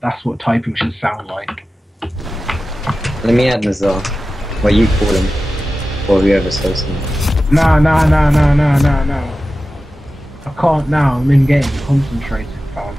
That's what typing should sound like. Let me add Nazar. What you call him. Or whoever's hosting. Nah, nah, nah, nah, nah, nah, nah. I can't now. I'm in game, concentrated, fam.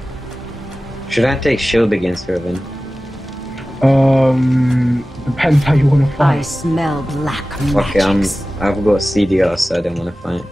Should I take shield against Riven? Um, depends how you want to fight. I smell black magic. Okay, I'm. I've got CDR, so I don't want to fight.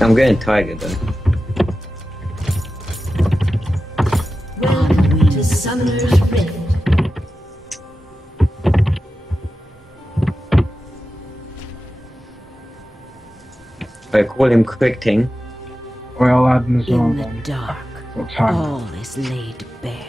I'm going Tiger though. Welcome to Summoner's Rift. I call him Quick Ting. Well, I'll add Nazar In the then. dark, What time? all is laid bare.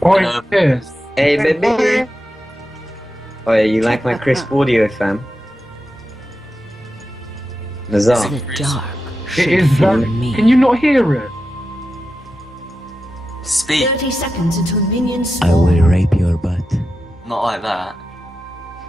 Oh, Hello. it's this. Hey, baby! Oh, yeah, you like my crisp audio, fam? Nazar. The dark It should very. me. Can you not hear it? Speak. 30 seconds until minions I will rape your butt. Not like that.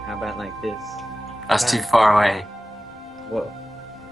How about like this? That's too far away. What?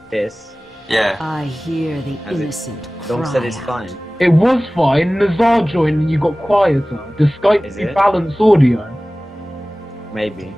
This? Yeah. I hear the Has it- innocent Dom cry said it's fine. It was fine. Nazar joined and you got quieter. The Skype Is it? balanced audio. Maybe.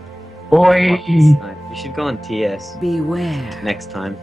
Boy, You should go on TS Beware. next time.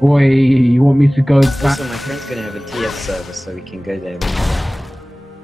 boy, you want me to go back? Also, my friend's gonna have a TS server, so we can go there.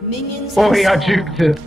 Minions Boy, I have juked it.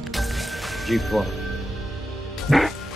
Duke what?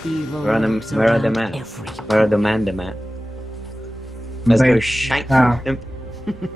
Evil Where are the- lurks where are the around men? everywhere. Where are the man the at? Let's go Mate. shank Ah. them.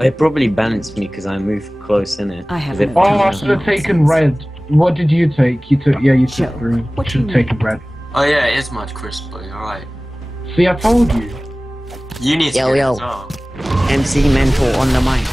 It probably balanced me because I moved close in it. I have Is it no Oh, I should have taken red. What did you take? You took, yeah, you Joe, took green. what Should have taken red. Oh yeah, it is much crisper. You're right. See, I told you. You need to Yo, get yo. it. MC Mentor on the mic.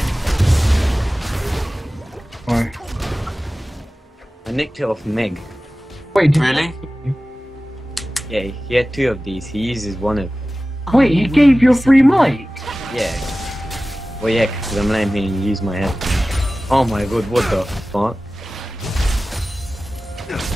Oh. I nicked it off Meg. Wait, did, Really? Yeah, he had two of these. He uses one of. wait, he gave you a free mic. Yeah. Well, yeah, because I'm letting him use my headphones. Oh my god, what the fuck?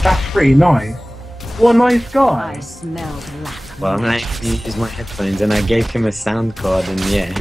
That's pretty nice. What a nice I guy. smell black Well, I'm letting magics. him use my headphones, and I gave him a sound card, and yeah.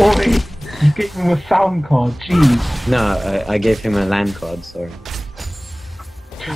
Oh, Boy, you gave him a sound card. Jeez. No, I, I gave him a LAN card, sorry.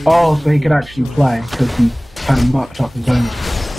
Oh, so he could actually play because he kind of mucked up his own.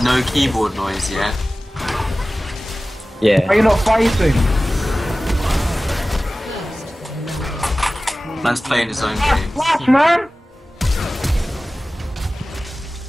No keyboard noise, yet. yeah? Are Yeah. you not fighting? Man's playing his own game. Flash, man!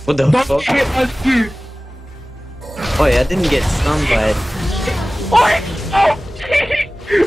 What the Don't fuck? hit us, you! Oh yeah, I didn't get stunned by it. Oi! Oh!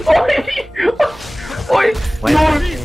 Oi! Oi! Why No! did?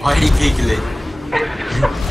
Why are you giggling?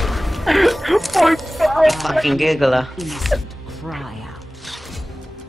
Oi! Fucking giggler. Cry out.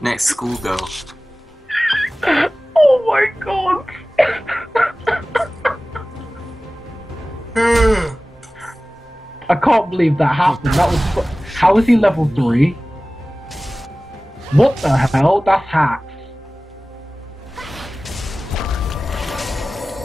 Next schoolgirl. oh my god! I can't believe that happened. That was. How is he level 3? What the hell? That's hacks.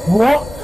What?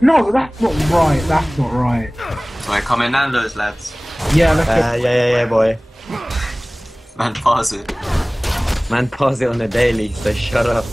No, that's not right. That's not right. So I come in Nando's, lads. Yeah, let's go. Uh, yeah, yeah, yeah, boy. Man, pause it. Man, pause it on the daily, so shut up.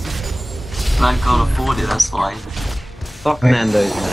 Man can't afford it, that's why. Fuck Wait. Nando's, man.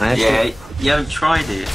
I have, Yeah, to, you haven't tried it.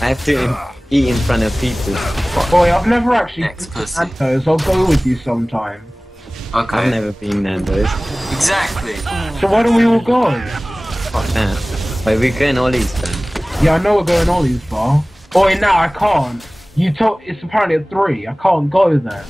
I have to eat in front of people. Boy, I've never actually Next been to. Nando's. I'll go with you sometime. Okay. I've never been Nando's. Exactly. So why don't we all go? Fuck that. Wait, we're going Ollie's then. Yeah, I know we're going Ollie's bar. Boy, now I can't. You told it's apparently at three. I can't go there.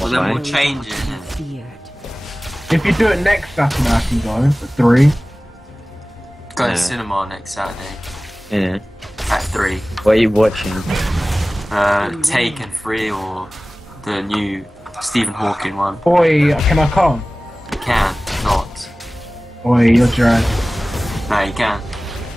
Well, then Fine. we'll change it. If you do it next Saturday, I can go at three. Go Yeah. to cinema next Saturday Yeah. at 3. What are you watching? Uh, Taken 3 or the new Stephen Hawking one. Boy, can I come? You can, not. Boy, you're drunk. No, you can.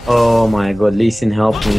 Oh my god, Lee Sin help me.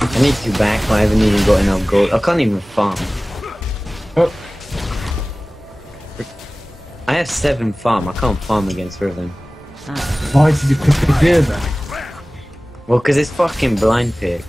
I need to back, but I haven't even got enough gold. I can't even farm. Oh, I have seven farm, I can't farm against Riven. why did you pick the deer then? Well, cause it's fucking blind pick.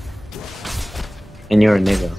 And you're a nigga.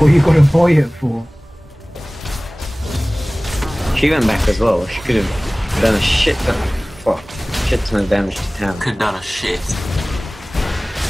What you got to buy it for? She went back as well, she could have done a shit ton. fuck. Shit ton of damage to town. Could've done a shit.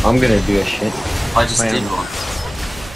I'm gonna do a shit. I just Wait, did I'm- one.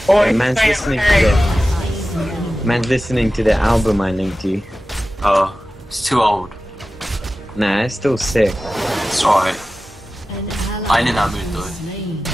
Oh, Hey, man's listening to the man's listening to the album I linked you. Oh, it's too old. Nah, it's still sick. It's alright. I ain't in that mood has been though.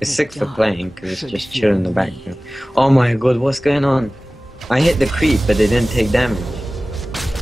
It's sick for playing because it's just chill in the background. Oh my god, what's going on? I hit the creep, but it didn't take damage.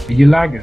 Are you lagging?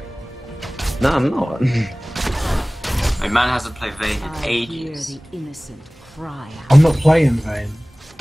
No, I'm not. A man hasn't played Vayne in I hear ages. the innocent cry. I'm not playing Vayne.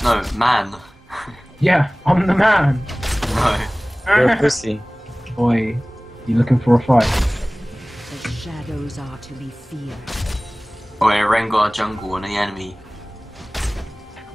No, man. Yeah, I'm the man. No. You're a pussy. Boy, you looking for a fight? The shadows are to be feared. Oh, or a Rengar jungle and the enemy.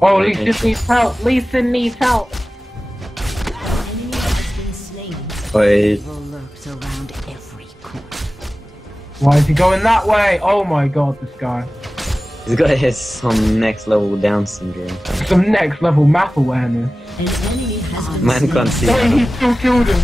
Oh, Okay. Lee just needs help. Lisa needs help. Enemy has been slain. Wait, Why is he going that way? Oh my god, this guy. he's got his some next level Down syndrome. Some next level map awareness. An enemy has been Man can't see. Oh, he still killed him.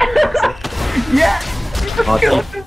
yeah, he Oh, killed him.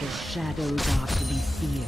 The shadows are to be feared.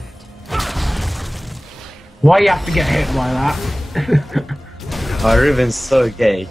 Why you have to get hit by that? Oh, Riven's so gay.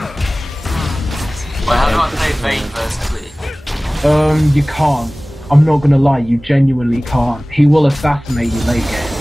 Wait, how do I play Vayne versus Lee? um, you can't. I'm not gonna lie, you genuinely can't. He will assassinate you late game.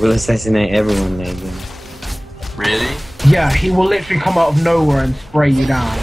We'll assassinate everyone there again. Really? Yeah, he will literally come out of nowhere and spray you down.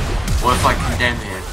What if I condemn him?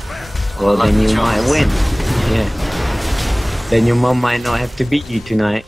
Well, Lucky then you chance. might win. Yeah. Then your mom might not have to beat you tonight.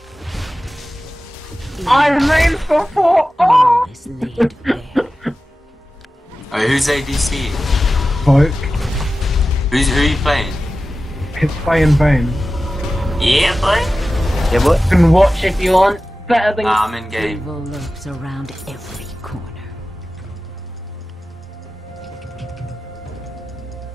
I remain for four. All Oh! is laid bare. Oh, who's ADC? Folk, Who's who are you playing? it's playing Vayne. Yeah, boy. Yeah, what? You can watch if you want. Better than. Nah, I'm in game. Evil lurks around every corner.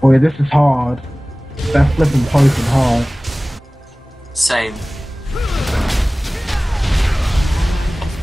Boy, this is hard. They're flipping poking hard. Same.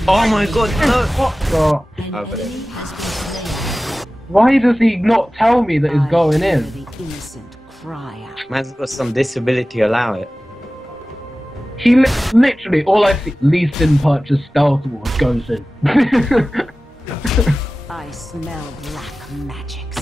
Oh my god, no! What the? An Oh, but enemy has been slain. Why does he not tell me that he's going in? The innocent cry out. Man's got some disability, allow it. He li- literally, all I see, Lee Sin purchase Stealth Wards goes in. I smell black magics.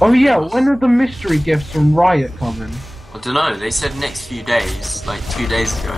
oh yeah, when are the mystery gifts from Riot coming? I don't know. They said next few days, like two days ago.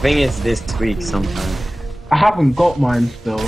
I think it's this week sometime. I haven't got mine still.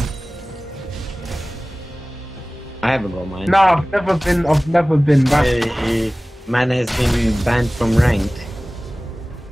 I haven't got mine. No, I've never been. I've never been back. Hey, man has been banned from ranked.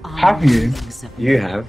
Have you? You have.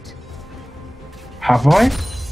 Have I?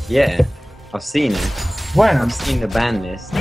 Yeah, I've seen it. When? I've seen the ban list.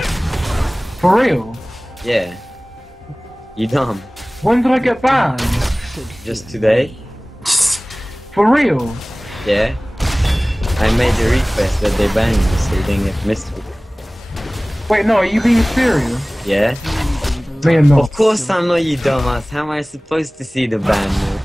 For real? Yeah. You dumb. When did I get banned? Just today? For real? Yeah. I made a request that they ban me, didn't get missed. Wait, no, are you being serious? Yeah? Me and not. Of course I know you dumbass. How am I supposed to see the ban list?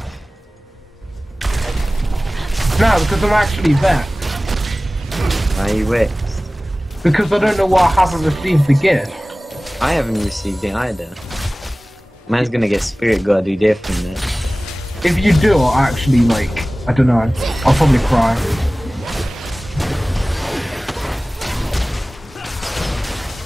No, because I'm actually vexed. Why are you vexed? Because I don't know why I haven't received the gift. I haven't received it either. Man's gonna get spirit guard who from. If you do, I'll actually, like, I don't know. I'll probably cry.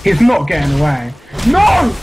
He's not getting away. No!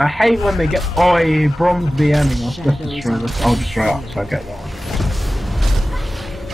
I hate when they get. Oh, he bronze the ending. Let's destroy this. I'll destroy it so I get that.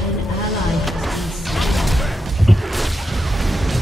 An ally has been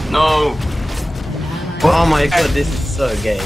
slain. No. Oh my god, this is so gay.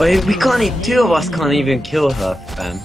Wait, we can't even, two of us can't even kill her, fam.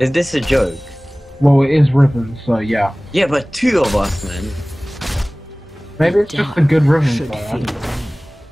Is this a joke? Well, it is Riven, so yeah. Yeah, but two of us, man. Maybe it's just a good Riven player.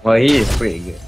Well, he is pretty good.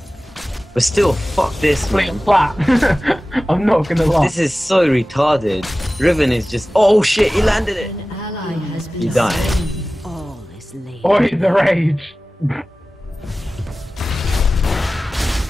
But still, fuck this, Play man. flat. I'm not gonna lie. This is so retarded. Riven is just. Oh shit, he landed it! An ally He died. slain. All is laid. Oi, the rage.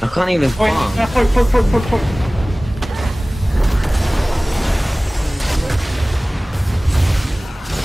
I can't even farm. Oh, no, poke, poke, poke, poke, poke.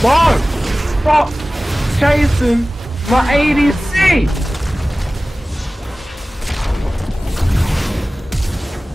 Mark! Stop chasing my ADC!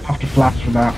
Have to flash for that.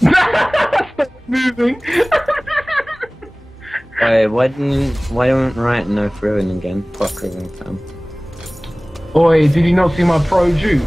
Stop moving! Wait, why didn't why don't write know Riven again? Fuck Riven fam. Oi, did you not see my pro juke?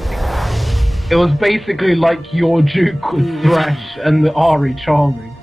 It was basically like your juke with Thresh and the Ahri charming.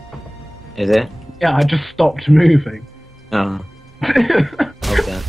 Is it? Yeah, I just stopped moving. Oh, okay.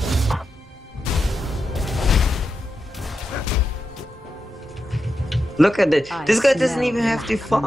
Look at this. I This guy doesn't even have to farm.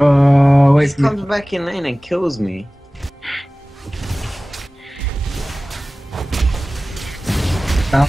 uh, He wait. just comes back in lane and kills me. Now.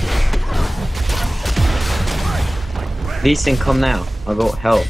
Lee come now. I got help.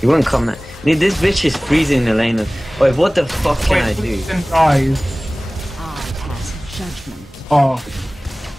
He won't come now. Dude, this bitch is freezing in the lane. Wait, what the fuck can I Wait, do? Winston dies. I ah, pass judgment. Oh,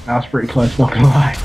that's pretty close, not gonna lie.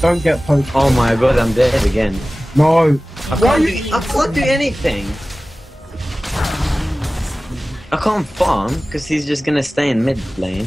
Don't get poked. Oh my god, I'm dead again. No. I can't do, I can't do anything. I can't farm because he's just gonna stay in mid lane.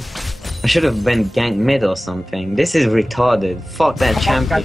I should have been gank mid or something. This is retarded. Fuck that champion.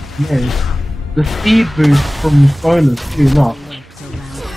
The speed boost from the bonus too much.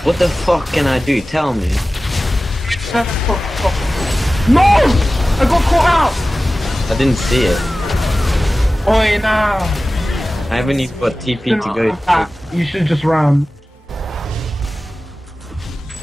What the fuck can I do? Tell me. No! I got caught out! I didn't see it. Oi, now! I haven't even got TP to go. Ah, You should just run.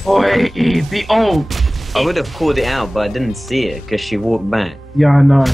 Oi, the ult! I would have called it out, but I didn't see it because she walked back. Yeah, I know.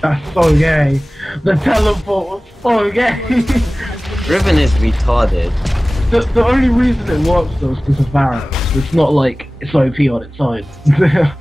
That's so gay. The teleport was so gay. Riven is retarded. the, the only reason it works though is because of Varus. It's not like it's OP on its own. that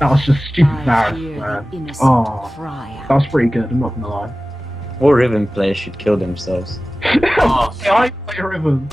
was just stupid I Varus, man. Oh, that was pretty good, I'm not gonna lie. All Riven players should kill themselves. Oh. I play Riven.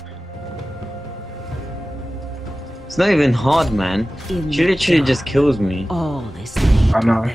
It's not even hard, man. In She literally dark, just kills me. All is I know.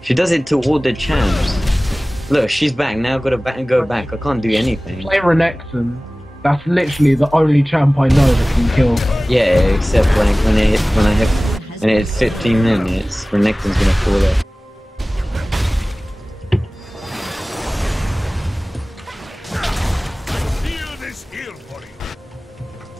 She does it to all the champs. Look, she's back. Now I've got to back and go back. I can't do anything. Play Renekton. That's literally the only champ I know that can kill. Yeah, except like when it hit, when I hit and it's 15 minutes, Renekton's gonna fall off.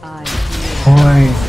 I Oi.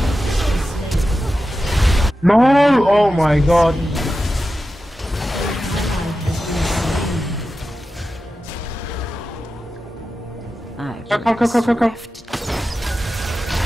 No! Oh my god. Come, come, come, come, come, come.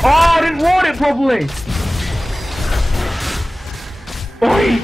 Oh, I didn't ward it properly! Oi!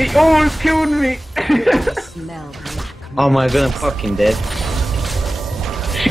It almost killed me! Oh my god, I'm fucking dead.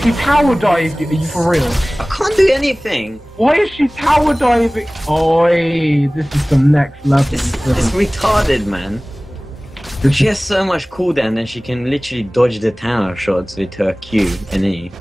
She tower dived, are you for real? I can't do anything. Why is she tower diving? Oi, this is some next level. It's, it's retarded, man. She has so much cooldown that she can literally dodge the tower shots with her Q and E.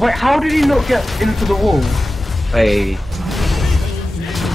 Wait, how did he not get into the wall? Hey,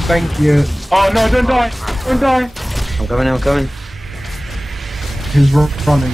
Thank you. Oh no, don't die! Don't die! I'm coming, I'm coming. He's ru- running.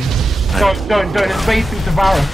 Don't, don't, don't, it's baiting to Varus.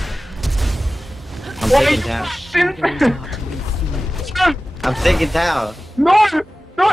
I'm taking you tower. pushed Shadows in? are to be feared. I'm taking tower. No! No!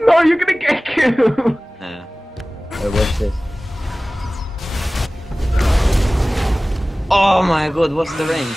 no, you're gonna get killed! Nah. Wait, what's this? Oh my god, what's the range?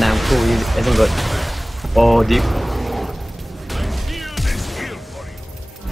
Nah, I'm cool. He hasn't got. Oh, deep.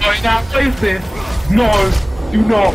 Oh, now place this! No! Do not!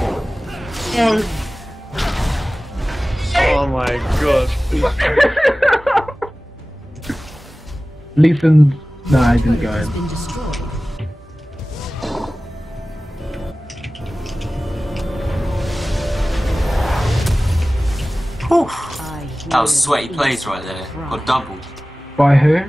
No! Oh my god. Lee Sin's... No, I didn't go in. Oh, That was sweaty plays right there. Got doubled. By who?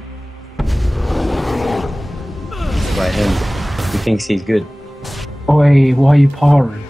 By him. He thinks he's good. Oi, why are you powering?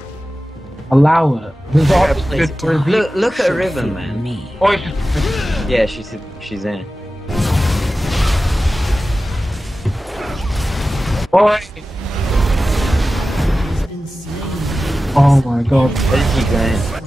Allow it. Look, look, look at River, man. Me. Oi. Yeah, she's she's in. Oi. Oh my god. Where he?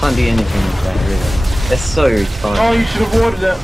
Can't do anything with that, really. That's so retarded. Oh, you should have ordered it.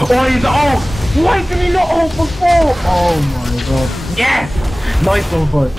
Oh, he's oh! Why did he not ult before? Oh my god. Yes! Nice one, bud.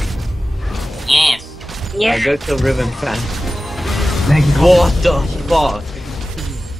I go kill Riven fan. What the fuck?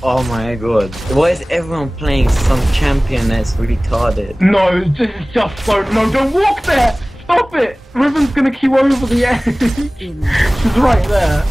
Oh my god. Why is everyone playing some champion that's retarded? No, this is just so. No, don't walk there! Stop it! Riven's gonna queue over the edge. She's right there.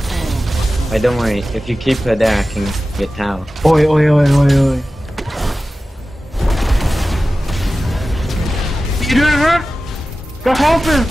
Wait, don't worry. If you keep her there, I can get tower. Oi, oi, oi, oi, oi. You doing it? Go help him!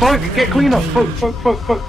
Folk, get clean up. Folk, folk, folk, folk.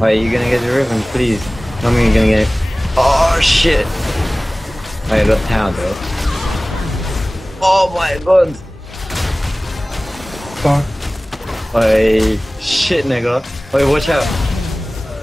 Wait, you gonna get the Riven, please? Tell me you're gonna get it. Oh shit! Wait, I got tower though. Oh my god! Sorry. Wait, shit nigga. Wait, watch out.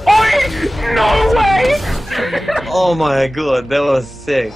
Oi! No way! Oh my god, that was sick.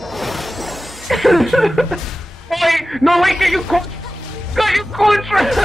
Oi! No, wait, get your con- Get your contract!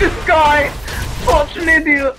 this guy! Such an idiot!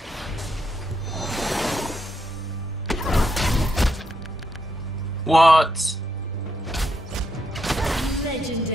What?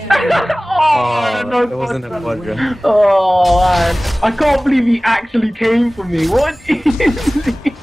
Legendary. oh, no that wasn't a contract. quadra. Oh man, I can't believe he actually came for me. What is he?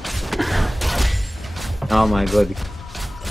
Oh my god.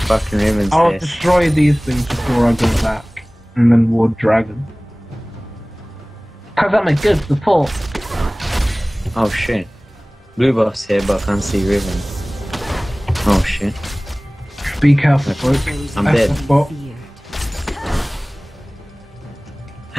Fucking Raven's I'll this. destroy these things before I go back. And then ward Dragon. Cause I'm a good support. Oh shit. Blue buff's here, but I can't see Riven. Oh shit. Be careful, folks. I'm That's dead.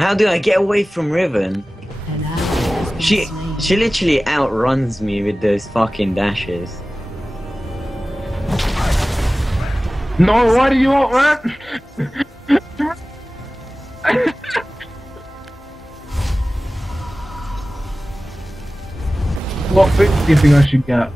How do I get away from Riven? An ally has been She she literally outruns me with those fucking dashes. No, why do you want that? what boots do you think I should get?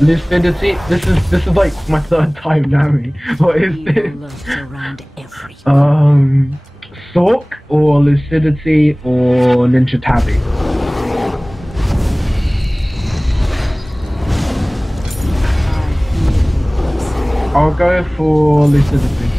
Lucidity? This is this is like my third time now. What is Evil this? around every Um, Sork or Lucidity or Ninja Tabi? I'll go for Lucidity.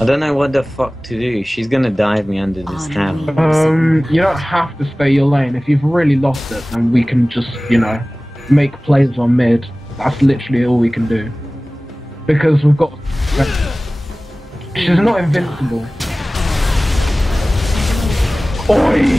I don't know what the fuck to do. She's gonna dive me under this On tower. Um, you don't have to stay your lane. If you've really lost it, then we can just, you know, make plays on mid. That's literally all we can do. Because we've got. She's not invincible. Oi!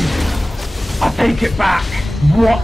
I take it back. What?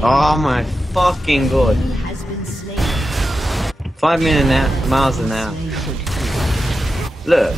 Oh my fucking god. Five minutes now, miles an hour. Look.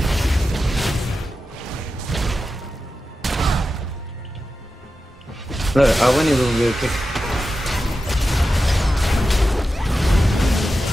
Look, I went a little bit quick.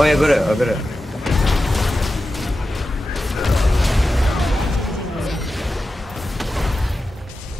Oh yeah, I got it, I got it.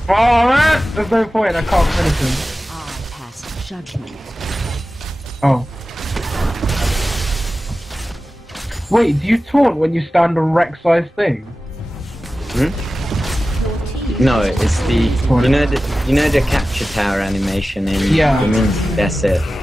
Oh man, there's no point. I can't finish him. I pass judgment. Oh. Wait, do you taunt when you stand on Rek'Sai's thing? Hmm? No, it's the you know the you know the capture tower animation in Yeah. Dominion? That's it.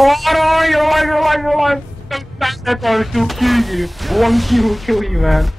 Oh no, you're alive, you're alive, you're alive! Don't stand there, bro, she'll kill you. One kill will kill you, man.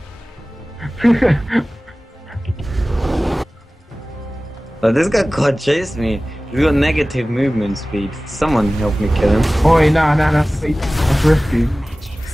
But this guy can't chase me. He's got negative movement speed. Someone help me kill him. Oi, nah, nah, nah, that's risky.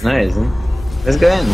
No, it isn't. Let's go in.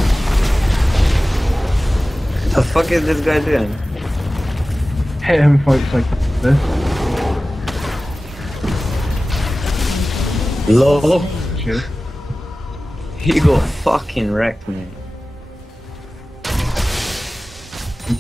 The fuck is this guy doing? Hit him, folks, like this. Lol. Cheers. He got fucking wrecked, man.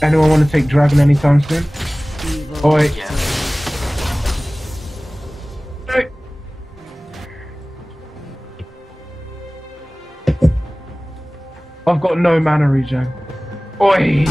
Anyone want to take Dragon anytime soon? Evil Oi. Yeah. Oi. I've got no mana regen. Oi,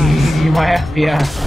my FPS.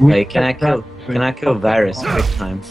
Wait, can I kill? Can I kill Varus quick time?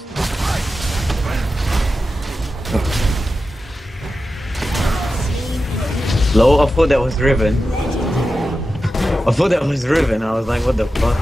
Low, I thought that was Riven. I thought that was Riven. I was like, what the fuck?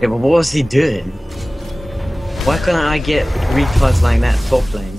Yeah, but what was he doing? Why couldn't I get retards like that top lane?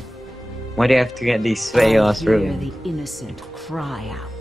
Why do I have to get these sweaty I ass Riven? the innocent cry out.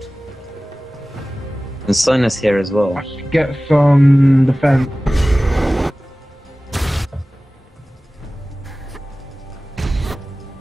And Sona's here as well. I should get some defense.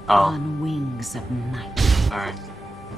Oh, On wings of night. sorry.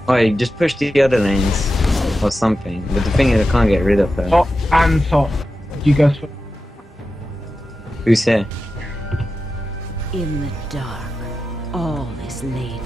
Oh, you just push the other lanes or something. But the thing is, I can't get rid of her. Top and top. You guys. Who's here? In the dark, all is laid.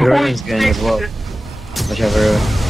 Ruin's going as well. Whichever.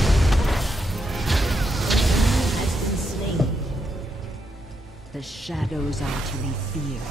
Shadows are to be feared.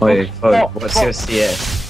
Wait, Oh, oh, what's oh. your CS?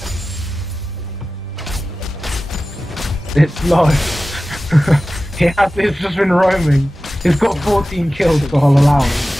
It's low. he has. It's just been roaming. He's got 14 kills for whole allowance.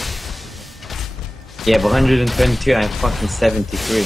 Yeah, but 122, I have fucking 73.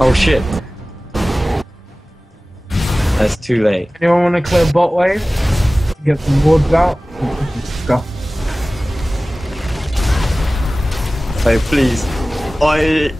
Oh shit. That's too late. Anyone want to clear bot wave? Get some wards out? Go. Oh, please. Oh,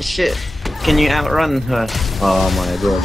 shit. Can you outrun her? Oh my god.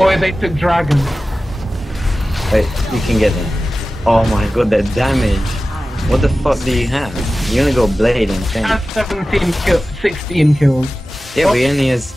Oh, they took dragon. Wait, you can get them. Oh my god, that damage. What the fuck do you have? You only got blade and thing. Has 17 kill, 16 kills. Yeah, but oh. he only has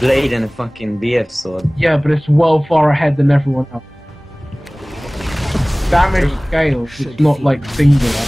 blade and a fucking BF sword. Yeah, but it's well far ahead than everyone else. Damage scales, it's not like singular.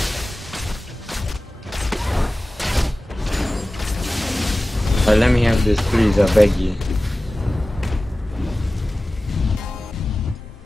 Oh, let me have this, please, I beg you.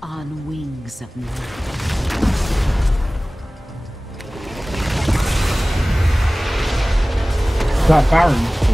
On wings of night. That Baron.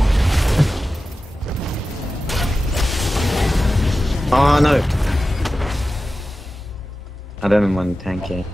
Oh no! I don't even want to tank it.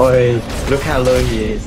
Oi, look how low he is.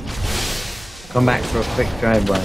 Come back for a quick drive-by. I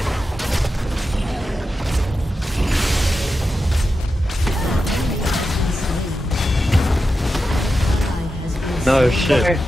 No shit. Okay.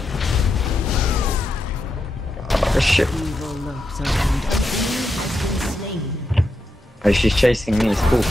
Oh shit. Evil lurks around us. slain. Oh, she's chasing me, it's cool.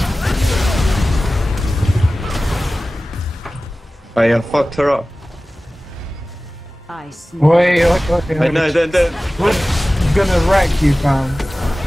Oh uh, yeah, fucked her up. I smell Wait, wait, wait, Wait, no, don't, don't. What's gonna wreck you, fam?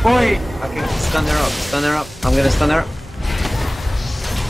Wait, I can stun her up, stun her up. I'm gonna stun her up.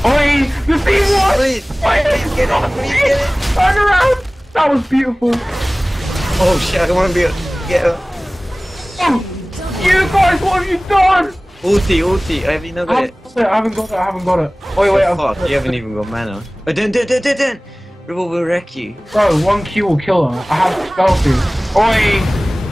wait, the thing was! Please, Wait, please get it, please get it. Turn around! That was beautiful. Oh shit, I wanna be a, get her. Oh, you guys, what have you done? Ulti, ulti, I have you not I got it? Haven't got it, I haven't got it, I haven't got it. Wait, wait, Oh, I've fuck, you haven't even got mana. Oh, don't, don't, don't, don't, don't. Rebel will wreck you. Bro, one Q will kill her. I have stealthy. Oi!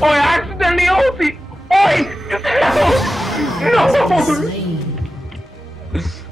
Oi, I accidentally ulti! Oi! No! Slain.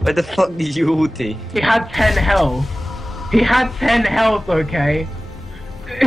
Where the fuck did you ulti? He had 10 health. He had 10 health, okay?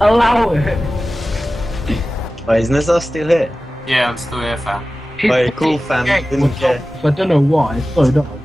Allow it. Oh, is Nazar still here? Yeah, I'm still here, fam. He's Oi, cool fam, didn't care. I don't know why, it's so dumb.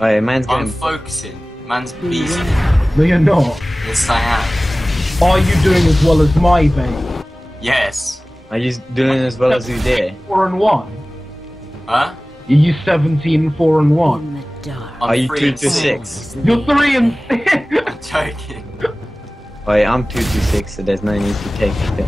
Oh, man's I'm getting... focusing. Man's beating. No, you're not. Yes, I am. Are you doing as well as my bait? Yes. Are you doing as well as you did? 4 and 1. Huh? Are you 17, 4 and 1? in the dark. I'm Are you two to six. six? You're 3 and 6! I'm joking. Oh, I'm 2 to 6, so there's no need to take it.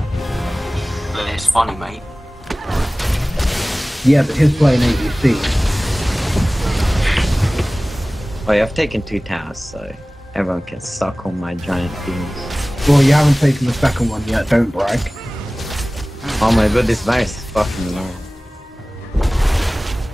But it's funny, mate. Yeah, but he's playing ADC. Oh, yeah, I've taken two towers, so everyone can suck on my giant beams. Well, you haven't taken the second one yet, don't brag. Oh my god, this Varus is fucking low.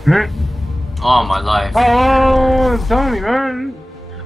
Hmm? Oh, my life. Oh, tell me, man.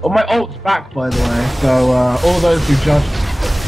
Oh, my ult's back, by the way. So uh, all those who judge,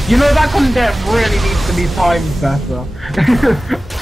you know that content really needs to be timed better.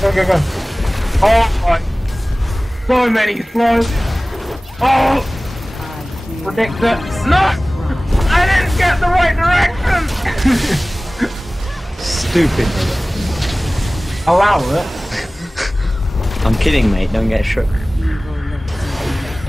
go go go go go! Oh my! So many slows. Oh, predict it. No! I didn't get the right direction. Stupid. Allow it. I'm kidding, mate. Don't get shook.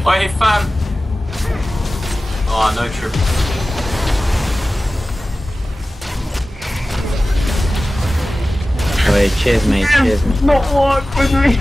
Wait, fam! Oh, no triple. Wait, cheers, mate. Cheers, mate. Not work with me.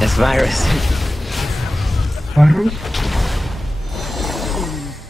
It's Varus. Varus?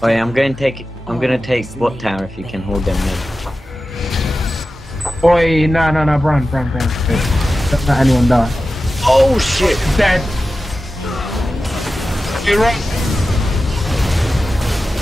Oh yeah, I'm going to take. I'm gonna take bot tower if you can hold them mid. Oi, no, no, no, Bran, Bran, Bran. Don't let anyone die. Oh shit! Dead. You're right.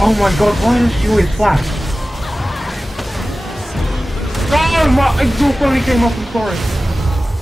Oh my god, why does she always flash? Oh, my exhaust only came off, I'm sorry.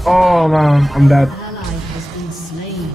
Oh man, I'm dead. Ally has been slain.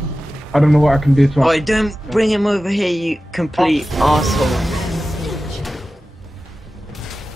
I don't know what I can do to her. Oi, don't bring him over here, you complete oh. asshole.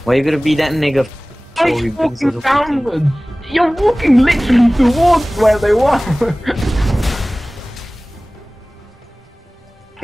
Why are you gonna be that nigga? Why are before he you brings walking downwards? You're walking literally towards where they were.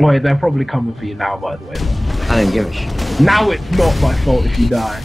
Wait, they're probably coming for you now, by the way. I don't give a shit. Now it's not my fault if you die.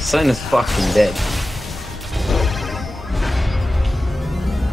Son is fucking dead.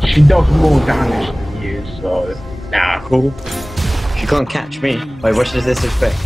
She does more damage than you, so nah. Cool. She can't catch me. Wait, watch this disrespect.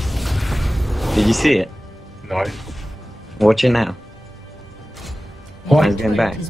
Did you see it? No. Watch it now. What? He's getting back. Has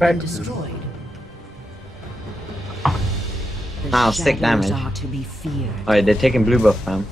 Ow, ah, sick shadows damage. are to be feared. Alright, they're taking blue buff, fam.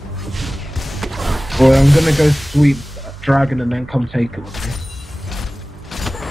Well, I'm gonna go sweep dragon and then come take it with me.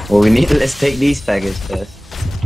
Well, we need to let's take these faggots first.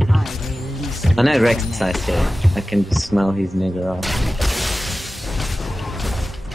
I release I know the Rex command. is here. I can just smell his nigger off.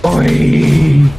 Oi!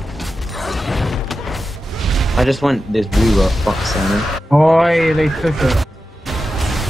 I just want this blue buff, fuck Simon. Oi, they took it.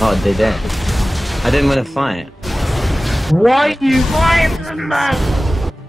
Oh, they're dead. I didn't want to fight. Why you fighting man?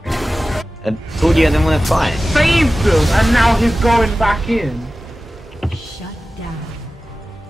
I told you I didn't want to fight. Saved him, and now he's going back in. Shut down.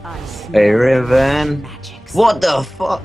I smell Hey, Riven. magic. What the fuck?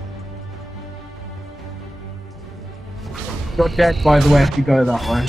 You're dead, by the way, if you go that way.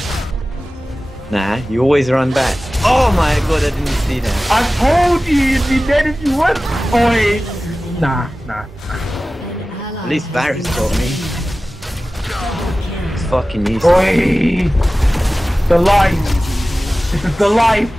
Nah, you always run back. Oh my god, I didn't see that. I told you you'd be dead if you went. Oi! Nah, nah. At least Varus got me. It's fucking useless. Oi! The life! This is the life!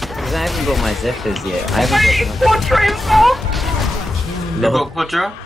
Because I haven't got my Zephyrs yet. I Wait, haven't got portrait himself! You got Quadra?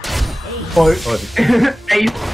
Oh,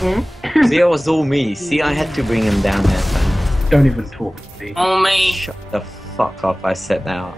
Oh. See, it was all me. See, I had to bring him down there, fam. Don't even talk to me. Oh, me! Shut the fuck up, I set that up.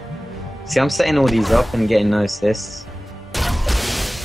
See, I'm setting all these up and getting no assists.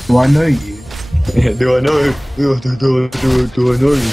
Do I know you? Do I know? Do, do, do, do, do I know you?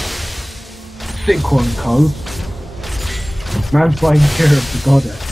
Sick one, cuz. Man's playing care of the goddess.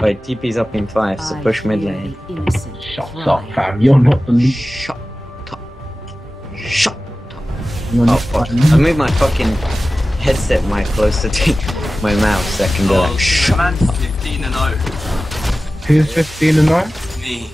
Wait, TP's up in five, so push mid lane. Shut cry. up, fam. You're not the lead. Shut up. Shut You're Oh not fuck. I lead. moved my fucking headset mic closer to my mouth so I can go Oh, like, shut man's 15 and 0. Who's 15 and 9? Me.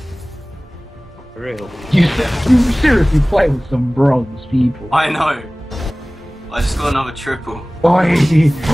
For real. You, you seriously play with some bronze people. I know. I just got another triple. Oi!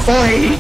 Oi!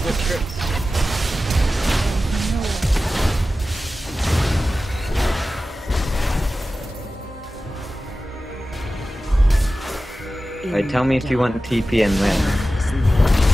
Wait, tell me if you want TP and win.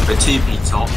The 2p top.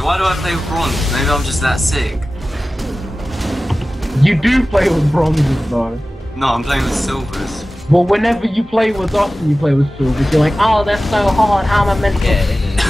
Why do I play with bronze? Maybe I'm just that sick. You do play with bronzes though. No, I'm playing with silvers. Well, whenever you play with us and you play with silvers, you're like, oh, they're so hard. How am I meant to? Yeah, they know.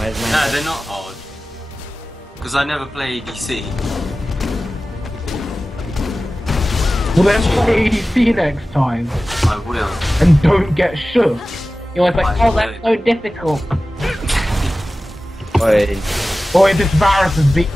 Where's No, they're not hard. Because I never play DC. Well then play ADC next time I will. and don't get shook. You're always like, I oh, that's so difficult. Oi, Boy, this Varus is big.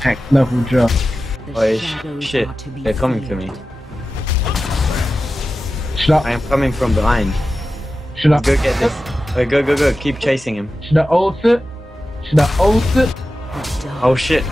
Tech level jump. The oi, shadows shit. are to be They're coming for feared. me. Should I I, am coming from behind. should I, Go get this. Oi, go, go, go. Keep chasing him. should I ult it? Should I ult it? Oh shit.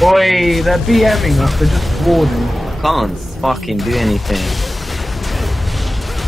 Boy, they're BMing us, they're just warding. I can't fucking do anything.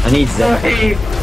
I need Zephyr.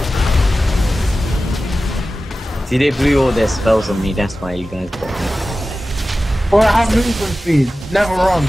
Boy, See, they blew all their spells on me. That's why you guys got me. boy, I have movement speed. Never run.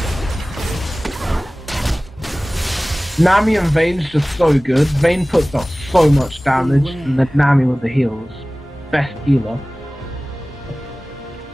Nami and Vayne's just so good. Vane puts up so much damage, and then Nami with the heals. Best healer.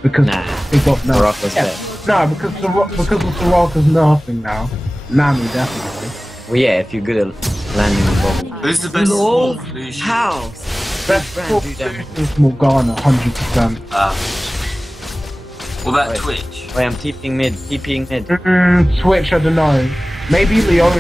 Because Nah. they got nerfed. Yeah. No, because Sor- because of Soraka's nerfing now. Nami definitely. Well, yeah, if you're good at landing the bubble. Who's the best Lol. Wolf How? Best Brand, full do that. is Morgana, hundred percent. Uh, what about Wait. Twitch? Wait, I'm TPing mid, TPing mid. Mm, Twitch, I don't know. Maybe Leona,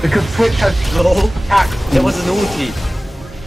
because Twitch has Lol. attack. There was an ulti.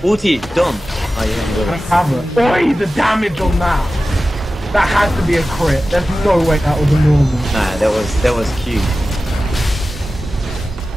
Ulti, done. Oh, you haven't got I it. have it. Oi, the damage on that. That had to be a crit. There's no way that was a normal. Nah, that was that was cute.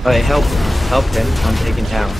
Alright, help him. help him. I'm taking tower.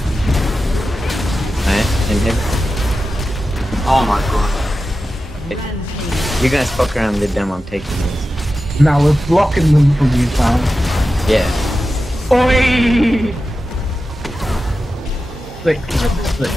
Alright, and him. Oh my god. You guys fuck around with them. I'm taking this. Now we're blocking them from you, fam. Yeah. Oi! Sick, sick.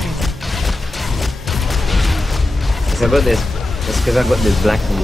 Cause I got this. It's because I got this black one.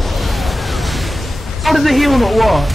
How does the heal not work?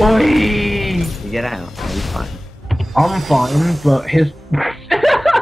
Oi! You get out. Are you fine? I'm fine, but his.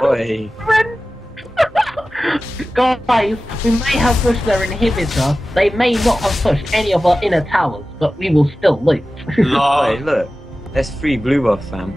Oi. Guys, we may have pushed their inhibitor. They may not have pushed any of our inner towers, but we will still loot. Oi, Lol. look. That's free blue buff, fam.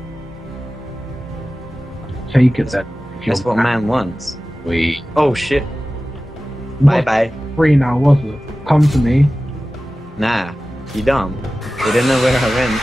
Take it then. if you're That's what man wants. We. Oh shit. Bye bye. free now, was it? Come to me. Nah. You dumb. You didn't know where I went.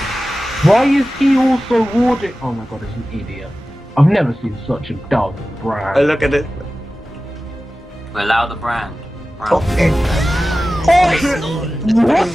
Why is he also warding? Oh my god, he's an idiot. I've never seen such a dumb Oh look at it. We allow the brand. Right. Oh. What?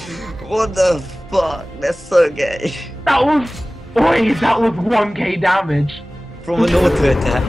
What the fuck? That's so gay. That was. Oi, that was 1k damage. From an auto attack.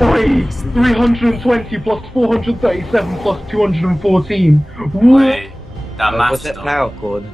Oi, 320 plus 437 plus 214. What? Wait, that Oh, was that power chord?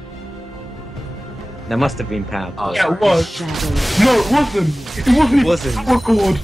That must have been power Oh, chord. Yeah, it was. shadows No, it wasn't. It wasn't. Wasn't. Power chord.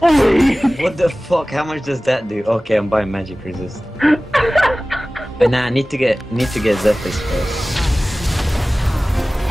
What the fuck? How much does that do? Okay, I'm buying magic resist. but nah, I need to get need to get Zephyr's first.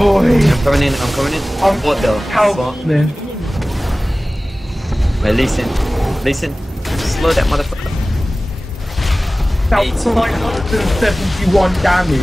Oi! I'm coming in. I'm coming in. I'm what the How fuck? Smith. Wait, listen, listen. Slow that motherfucker. That was 971 damage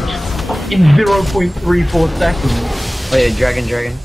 in 0.34 seconds. Oh Wait, dragon, dragon.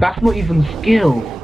That's not even skill.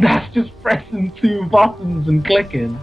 That's just pressing two buttons and clicking.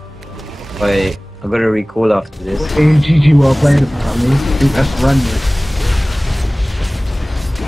Wait, I gotta recall after this. In GG well played apparently. I think that's rendered.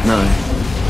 No.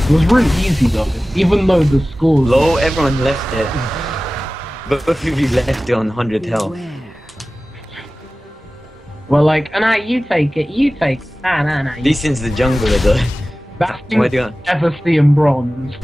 It was really easy though, even though the scores. Low, everyone left it. But both of you left it on 100 health. beware. We're like, oh no, you take it, you take it. Nah, nah, nah. You Lee Sin's the jungler though. That's Where things do you you never in bronze.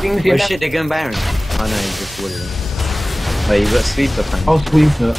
things Oh shit, they're going Baron. Oh no, you just warded him. Wait, you've got sweeper fam. Oh I'll sweep it.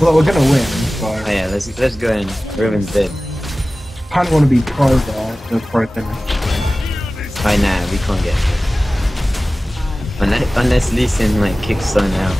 Well, we're gonna win, so oh, yeah, let's let's go in. Riven's dead. kind of want to be pro there, the pro finish. Right now, we can't get it. Unless, unless Lee Sin like kicks Sun out.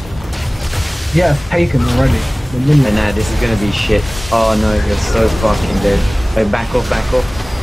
Yeah, it's taken already. The But minion. nah, this is gonna be shit. Oh no, you're so fucking dead. Wait, back off, back off.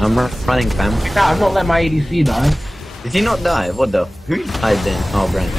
I'm ru- running, fam. Nah, I've not let my ADC die. Did he not die? What the? Who died then? Oh, Brand.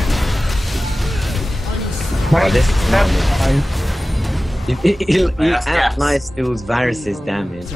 My Oh, this is that's gas. outlies Steals Varus's damage.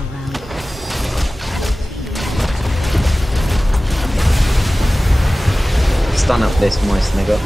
Stun up this moist nigga.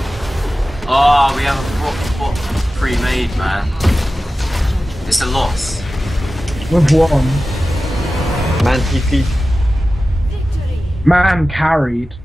Oh, we have a bot, bot pre-made, man. It's a loss. With one. Man TP. Man carried.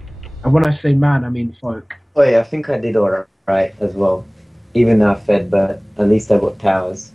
And when I say man, I mean folk. Oh yeah, I think I did alright as well. Even though I fed, but at least I got towers.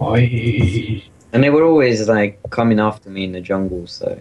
Oi. And they were always like coming after me in the jungle, so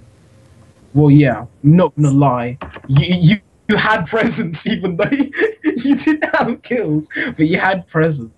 Well, yeah, not gonna lie. You, you, you had presence even though you didn't have kills, but you had presence.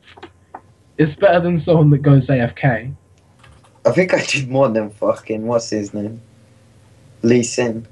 It's better than someone that goes AFK. I think I did more than fucking what's his name? Lee Sin.